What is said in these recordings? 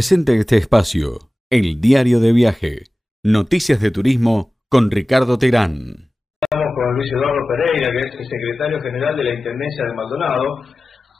Presente este espacio, el diario de viaje, noticias de turismo con Ricardo Terán. Estamos con Luis Eduardo Pereira, que es el secretario general de la Intendencia de Maldonado,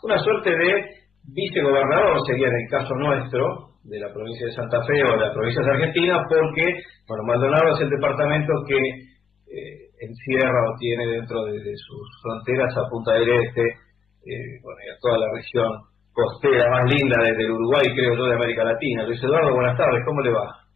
una suerte de vicegobernador sería en el caso nuestro, de la provincia de Santa Fe o de la provincia de Argentina, porque bueno, Maldonado es el departamento que eh, encierra o tiene dentro de, sus fronteras a Punta del Este, eh, bueno, y a toda la región costera más linda desde el Uruguay, creo yo, de América Latina. Luis Eduardo, buenas tardes, ¿cómo le va?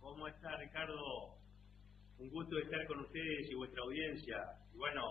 ¿Cómo está, Ricardo? Un gusto estar con ustedes y vuestra audiencia. Y bueno,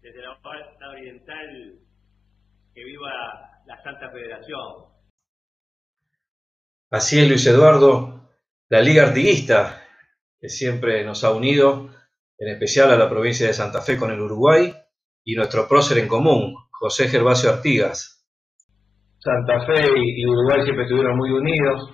desde la parte oriental, que viva la Santa Federación. Así es, Luis Eduardo, la Liga Artiguista, que siempre nos ha unido, en especial a la provincia de Santa Fe con el Uruguay, y nuestro prócer en común, José Gervasio Artigas. Santa Fe y, Uruguay siempre estuvieron muy unidos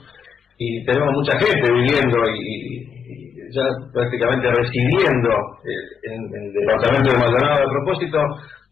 y tenemos mucha gente viviendo y, ya prácticamente residiendo eh, en, el departamento de Maldonado. A propósito,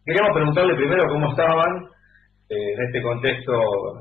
queríamos preguntarle primero cómo estaban eh, en este contexto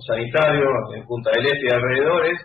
sanitario en Punta del Este y alrededores,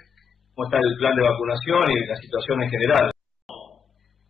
cómo está el plan de vacunación y la situación en general.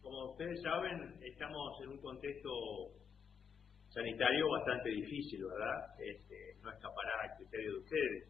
Como ustedes saben, estamos en un contexto sanitario bastante difícil, ¿verdad? Este, no escapará al criterio de ustedes.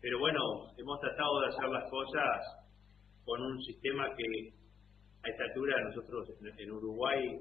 Pero bueno, hemos tratado de hacer las cosas con un sistema que a esta altura nosotros en Uruguay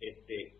este,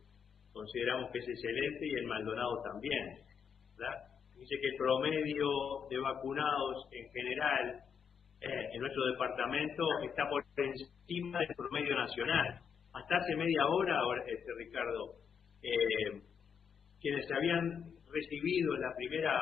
consideramos que es excelente y en Maldonado también. Dice que el promedio de vacunados en general eh, en nuestro departamento está por encima del promedio nacional. Hasta hace media hora, este, Ricardo, eh, quienes habían recibido la primera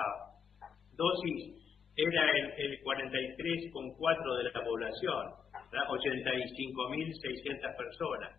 dosis era el, el 43,4 de la población, 85.600 personas.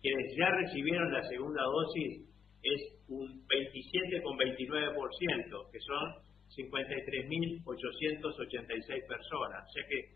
Quienes ya recibieron la segunda dosis es un 27,29%, que son 53.886 personas. O sea que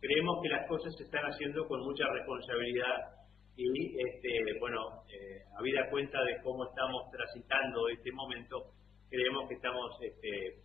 creemos que las cosas se están haciendo con mucha responsabilidad y este, bueno, eh, habida cuenta de cómo estamos transitando este momento, creemos que estamos este,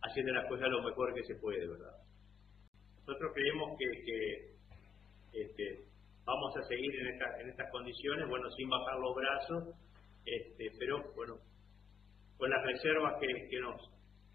haciendo las cosas lo mejor que se puede, ¿verdad? Nosotros creemos que, este, vamos a seguir en, estas condiciones, bueno, sin bajar los brazos, este, pero bueno, con las reservas que, que, nos,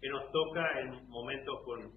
que nos toca en momentos con,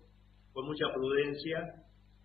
con mucha prudencia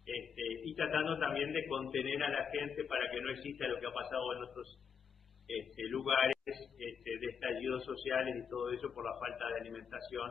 este, y tratando también de contener a la gente para que no exista lo que ha pasado en otros este, lugares este, de estallidos sociales y todo eso por la falta de alimentación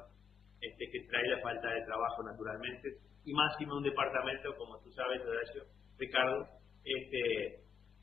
este, que trae la falta de trabajo naturalmente. Y más en un departamento como tú sabes Horacio, Ricardo este,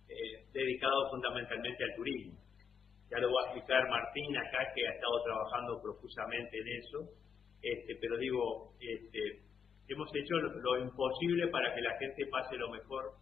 eh, dedicado fundamentalmente al turismo. Ya lo va a explicar Martín acá que ha estado trabajando profusamente en eso. Este, pero digo este, hemos hecho lo, imposible para que la gente pase lo mejor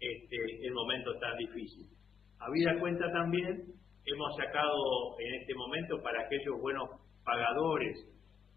este, en momentos tan difíciles. Habida cuenta también, hemos sacado en este momento para aquellos buenos pagadores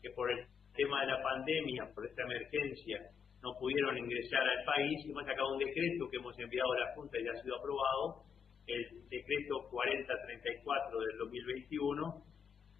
que por el tema de la pandemia, por esta emergencia, no pudieron ingresar al país, hemos sacado un decreto que hemos enviado a la Junta y ya ha sido aprobado, el decreto 4034 del 2021,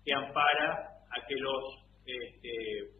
que ampara a que los este,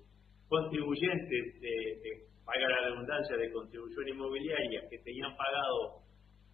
contribuyentes de, de la redundancia, de contribución inmobiliaria que tenían pagado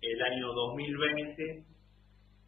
el año 2020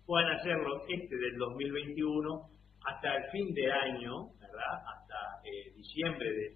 puedan hacerlo este del 2021 hasta el fin de año. Hasta eh, diciembre de,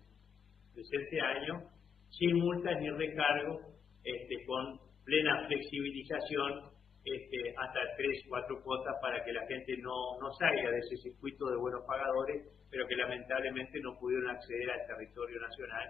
este año, sin multas ni recargo, este, con plena flexibilización este, hasta tres, cuatro cuotas para que la gente no, no salga de ese circuito de buenos pagadores pero que lamentablemente no pudieron acceder al territorio nacional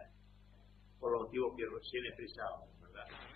por los motivos que recién expresado.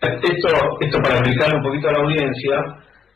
Esto, esto para explicar un poquito a la audiencia,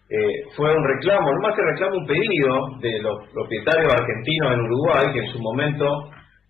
eh, fue un reclamo, más que reclamo, un pedido de los propietarios argentinos en Uruguay que en su momento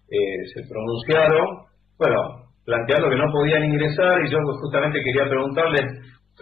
eh, se pronunciaron, bueno, planteando que no podían ingresar y yo justamente quería preguntarles,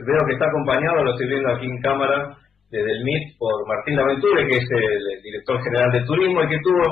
veo que está acompañado, lo estoy viendo aquí en cámara, desde el MIT por Martín Laventure, que es el director general de turismo y que tuvo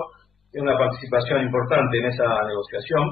una participación importante en esa negociación.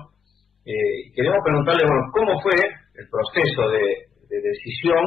Eh, queremos preguntarle, bueno, ¿cómo fue el proceso de, decisión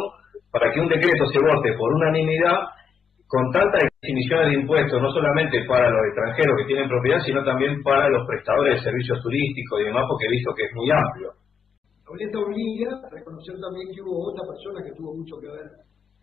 para que un decreto se vote por unanimidad con tantas exhibiciones de impuestos, no solamente para los extranjeros que tienen propiedad, sino también para los prestadores de servicios turísticos y demás, porque he visto que es muy amplio. La obliga a reconocer también que hubo otra persona que tuvo mucho que ver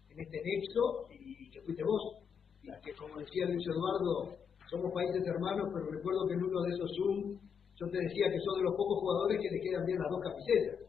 en este nexo y que fuiste vos, y que como decía Luis Eduardo, somos países hermanos, pero recuerdo que en uno de esos Zoom yo te decía que son de los pocos jugadores que le quedan bien las dos camisetas,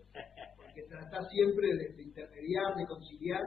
porque tratás siempre de, de intermediar, de conciliar,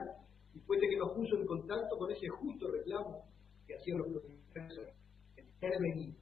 y fuiste que nos puso en contacto con ese justo reclamo que hacían los profesores, el intervenir.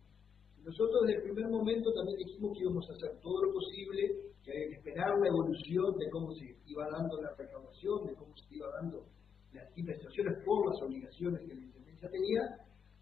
Nosotros desde el primer momento también dijimos que íbamos a hacer todo lo posible, que que esperar la evolución de cómo se iba dando la recaudación, de cómo se iba dando las situaciones por las obligaciones que la Intendencia tenía,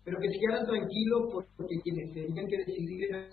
pero que se quedaran tranquilos porque quienes tenían que decidir eran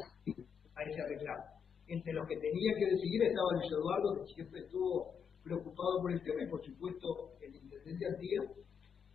a ese reclamo. Entre los que tenían que decidir estaba Luis Eduardo, que siempre estuvo preocupado por el tema, y por supuesto el intendente Antía,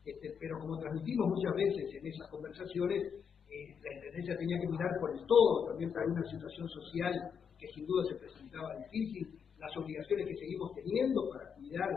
este, pero como transmitimos muchas veces en esas conversaciones, eh, la intendencia tenía que mirar por el todo, también para una situación social que sin duda se presentaba difícil, las obligaciones que seguimos teniendo para cuidar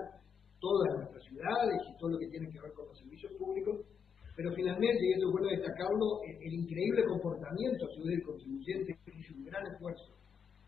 todas nuestras ciudades y todo lo que tiene que ver con los servicios públicos, pero finalmente, y eso es bueno destacarlo, el, increíble comportamiento del contribuyente que hizo un gran esfuerzo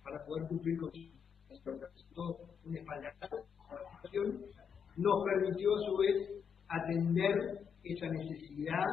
para poder cumplir con su un espaldarazo nos permitió a su vez atender esa necesidad,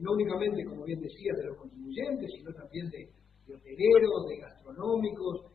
no únicamente, como bien decía, de los contribuyentes, sino también de, hoteleros, de gastronómicos,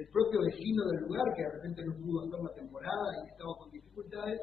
del propio vecino del lugar que de repente no pudo hacer la temporada y estaba con dificultades,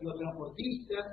los transportistas,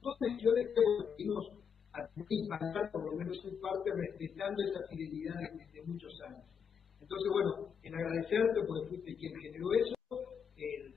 dos decisiones que pudimos pagar por lo menos en parte respetando esa fidelidad de, muchos años. Entonces, bueno, en agradecerte porque fuiste quien generó eso, el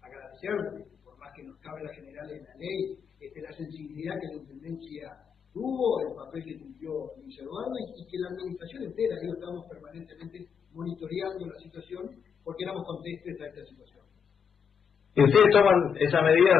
agradecerte, por más que nos cabe la general en la ley, este, la sensibilidad que la Intendencia tuvo, el papel que cumplió Luis Eduardo y, que la administración entera, digo, estamos permanentemente monitoreando la situación porque éramos contestes a esta situación. Y ustedes toman esa medida,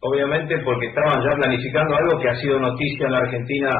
obviamente porque estaban ya planificando algo que ha sido noticia en la Argentina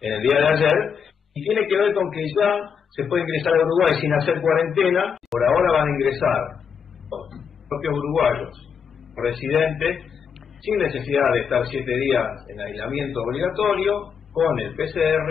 en el día de ayer, y tiene que ver con que ya se puede ingresar a Uruguay sin hacer cuarentena, por ahora van a ingresar los propios uruguayos residentes sin necesidad de estar siete días en aislamiento obligatorio, con el PCR,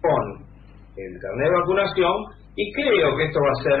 con el carnet de vacunación, y creo que esto va a ser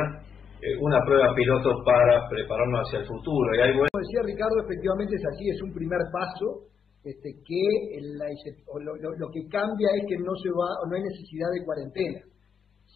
eh, una prueba piloto para prepararnos hacia el futuro. Y Como decía Ricardo, efectivamente es así, es un primer paso. Este, que lo, que cambia es que no se va no hay necesidad de cuarentena.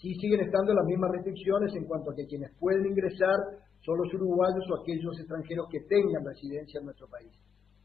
Sí siguen estando las mismas restricciones en cuanto a que quienes pueden ingresar son los uruguayos o aquellos extranjeros que tengan residencia en nuestro país.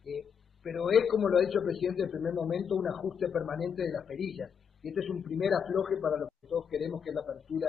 Eh, pero es, como lo ha dicho el presidente en el primer momento, un ajuste permanente de las perillas. Y este es un primer afloje para lo que todos queremos, que es la apertura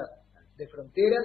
de fronteras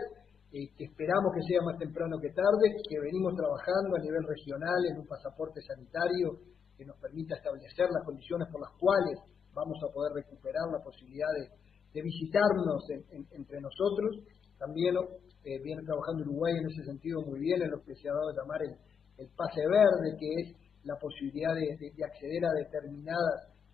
eh, que esperamos que sea más temprano que tarde, que venimos trabajando a nivel regional en un pasaporte sanitario que nos permita establecer las condiciones por las cuales vamos a poder recuperar la posibilidad de, visitarnos entre nosotros. También eh, viene trabajando Uruguay en ese sentido muy bien, en lo que se ha dado a llamar el, pase verde, que es la posibilidad de, de acceder a determinadas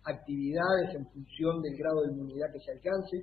actividades en función del grado de inmunidad que se alcance.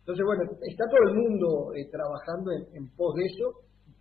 Entonces, bueno, está todo el mundo eh, trabajando en, pos de eso.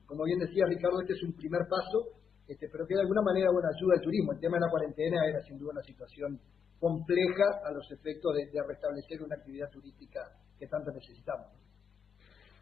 Como bien decía Ricardo, este es un primer paso, este, pero que de alguna manera bueno, ayuda al turismo. El tema de la cuarentena era sin duda una situación compleja a los efectos de, restablecer una actividad turística que tanto necesitamos.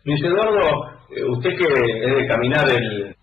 Luis Eduardo, eh, usted que es de caminar el,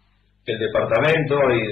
departamento y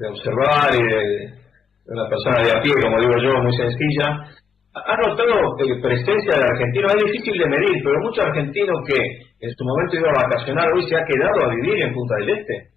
de, observar y de, de, una persona de a pie, como digo yo, muy sencilla, ha notado que presencia de argentinos, es difícil de medir, pero muchos argentinos que en su momento iba a vacacionar hoy se ha quedado a vivir en Punta del Este.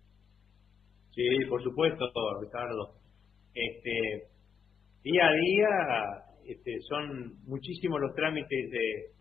Sí, por supuesto, Ricardo. Este, día a día este, son muchísimos los trámites de,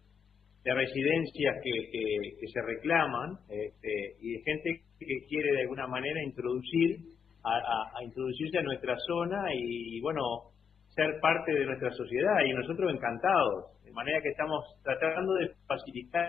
residencias que, que, se reclaman este, y de gente que quiere de alguna manera introducir a, a introducirse a nuestra zona y bueno ser parte de nuestra sociedad y nosotros encantados. De manera que estamos tratando de facilitar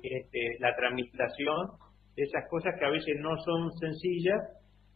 este, la tramitación de esas cosas que a veces no son sencillas,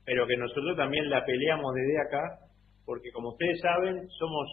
pero que nosotros también la peleamos desde acá, porque como ustedes saben, somos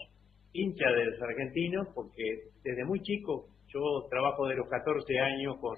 hinchas de los argentinos, porque desde muy chico yo trabajo de los 14 años con,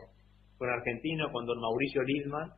con argentinos, con don Mauricio Lidman,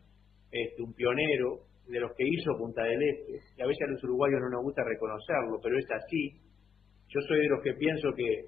este, un pionero de los que hizo Punta del Este, y a veces a los uruguayos no nos gusta reconocerlo, pero es así. Yo soy de los que pienso que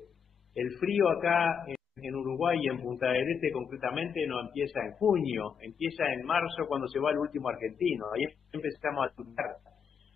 el frío acá en, Uruguay y en Punta del Este concretamente no empieza en junio, empieza en marzo cuando se va el último argentino. Ahí empezamos a tutar,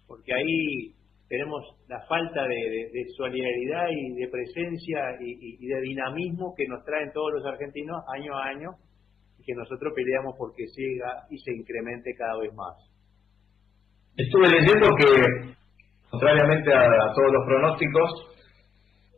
porque ahí tenemos la falta de, solidaridad y de presencia y, de dinamismo que nos traen todos los argentinos año a año y que nosotros peleamos porque siga y se incremente cada vez más. Estuve leyendo que, contrariamente a todos los pronósticos,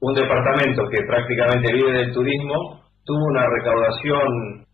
un departamento que prácticamente vive del turismo tuvo una recaudación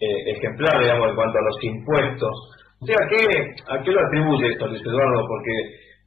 eh, ejemplar, digamos, en cuanto a los impuestos. ¿Usted a qué, a qué lo atribuye esto, Luis Eduardo? Porque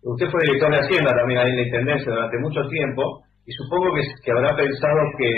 usted fue director de Hacienda también ahí en la Intendencia durante mucho tiempo y supongo que, habrá pensado que,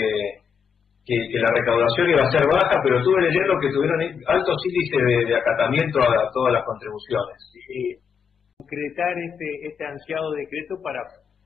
que, la recaudación iba a ser baja, pero estuve leyendo que tuvieron altos índices de, acatamiento a, todas las contribuciones. Sí. Concretar este, este ansiado decreto para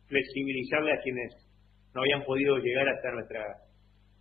flexibilizarle a quienes no habían podido llegar hasta nuestra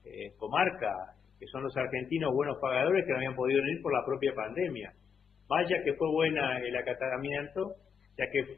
eh, comarca, que son los argentinos buenos pagadores que no habían podido venir por la propia pandemia. Vaya que fue buena el acatamiento, ya que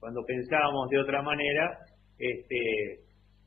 cuando pensábamos de otra manera, este,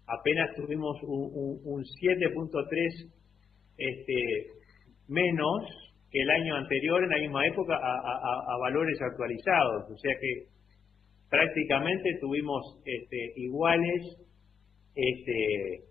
apenas tuvimos un, 7.3 este, menos que el año anterior en la misma época a, valores actualizados. O sea que prácticamente tuvimos este, iguales este,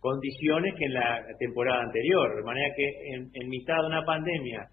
condiciones que en la temporada anterior, de manera que en, mitad de una pandemia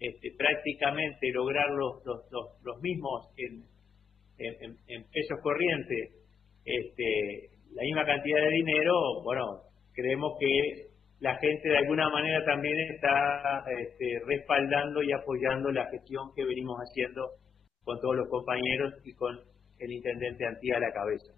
este, prácticamente lograr los, los, mismos en, en, pesos corrientes, este, la misma cantidad de dinero, bueno, creemos que la gente de alguna manera también está este, respaldando y apoyando la gestión que venimos haciendo con todos los compañeros y con el intendente Antía a la cabeza.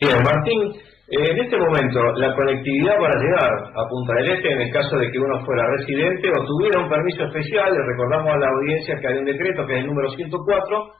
Bien, Martín, en este momento, la conectividad para llegar a Punta del Este, en el caso de que uno fuera residente o tuviera un permiso especial, le recordamos a la audiencia que hay un decreto, que es el número 104,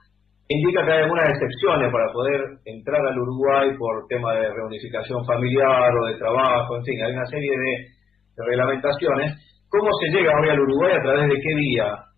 indica que hay algunas excepciones para poder entrar al Uruguay por tema de reunificación familiar o de trabajo, en fin, hay una serie de, reglamentaciones. ¿Cómo se llega hoy al Uruguay? ¿A través de qué vía?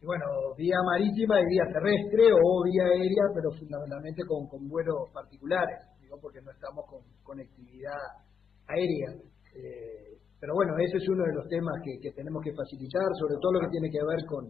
bueno, vía marítima y vía terrestre o vía aérea, pero fundamentalmente con, vuelos particulares, digo, porque no estamos con conectividad aérea. Eh, pero bueno, ese es uno de los temas que, tenemos que facilitar, sobre todo lo que tiene que ver con,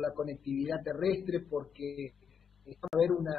la conectividad terrestre, porque va a haber una,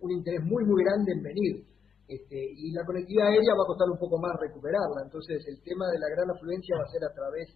un interés muy, muy grande en venir. Este, y la conectividad aérea va a costar un poco más recuperarla. Entonces, el tema de la gran afluencia va a ser a través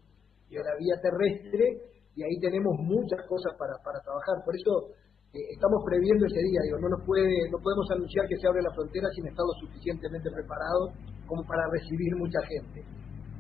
de la vía terrestre y ahí tenemos muchas cosas para, para trabajar. Por eso eh, estamos previendo ese día. Digo, no nos puede, no podemos anunciar que se abre la frontera sin estar lo suficientemente preparados como para recibir mucha gente,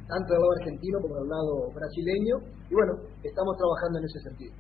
tanto del lado argentino como del lado brasileño. Y bueno, estamos trabajando en ese sentido.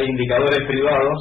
Hay indicadores privados,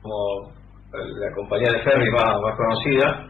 como la compañía de ferry más, conocida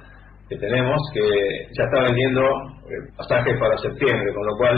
que tenemos, que ya está vendiendo eh, pasajes para septiembre, con lo cual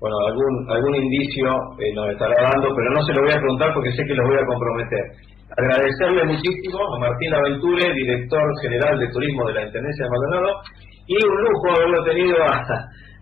bueno, algún, algún indicio eh, nos estará dando, pero no se lo voy a preguntar porque sé que los voy a comprometer. Agradecerle muchísimo a Martín Aventure, director general de turismo de la Intendencia de Maldonado, y un lujo haberlo tenido a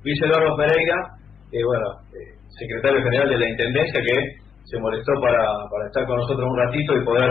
Eduardo Pereira, bueno, eh, secretario general de la Intendencia, que se molestó para, para estar con nosotros un ratito y poder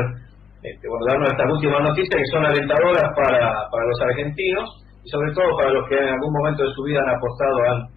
este, bueno, darnos estas últimas noticias que son alentadoras para, para los argentinos y sobre todo para los que en algún momento de su vida han apostado a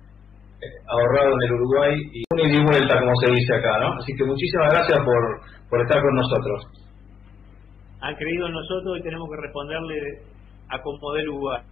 ahorrado en el Uruguay y un ida y vuelta, como se dice acá, ¿no? Así que muchísimas gracias por, por estar con nosotros. Han creído en nosotros y tenemos que responderle a como dé lugar.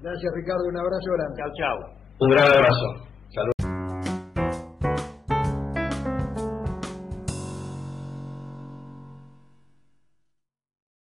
Gracias, Ricardo. Un abrazo grande. Chao, chao. Un gran abrazo.